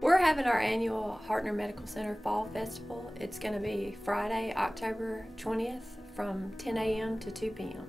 We're having our annual Hardtner Medical Center Fall Festival. It's going to be Friday, October 20th from 10 a.m. to 2 p.m.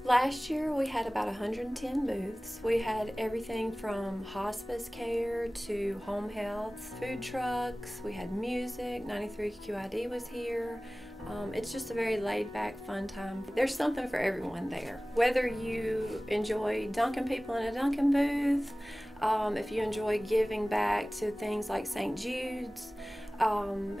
Last year we had about 110 booths. We had everything from hospice care to home health, food trucks, we had music, 93QID was here. Um, it's just a very laid back, fun time. There's something for everyone there. Whether you enjoy dunking people in a Dunkin' booth, um, if you enjoy giving back to things like St. Jude's, um,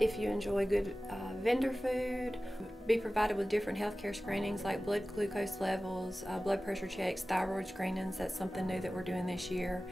if you enjoy good uh, vendor food, be provided with different healthcare screenings like blood glucose levels, uh, blood pressure checks, thyroid screenings. That's something new that we're doing this year.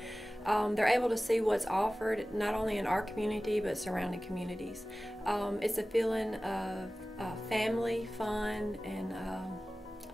Um, they're able to see what's offered not only in our community but surrounding communities. Um, it's a feeling of uh, family, fun, and um,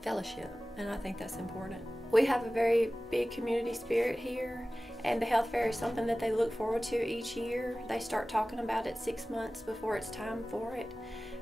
fellowship, and I think that's important. We have a very big community spirit here, and the health fair is something that they look forward to each year. They start talking about it six months before it's time for it.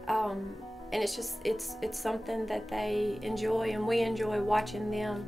Um, and it's just it's it's something that they enjoy and we enjoy watching them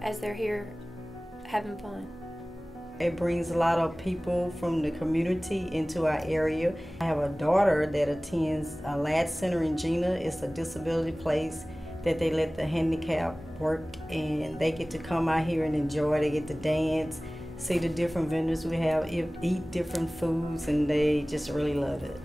as they're here having fun. It brings a lot of people from the community into our area. I have a daughter that attends a Ladd Center in Jena. It's a disability place that they let the handicap work and they get to come out here and enjoy. They get to dance, see the different vendors we have, eat different foods, and they just really love it.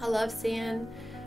I love seeing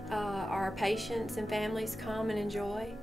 uh, our patients and families come and enjoy,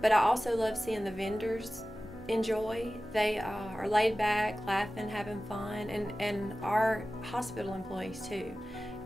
but I also love seeing the vendors enjoy. They uh, are laid back, laughing, having fun, and, and our hospital employees too.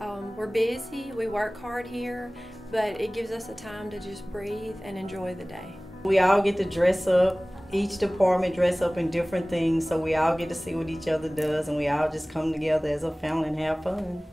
Um, we're busy, we work hard here, but it gives us a time to just breathe and enjoy the day. We all get to dress up. Each department dress up in different things, so we all get to see what each other does, and we all just come together as a family and have fun.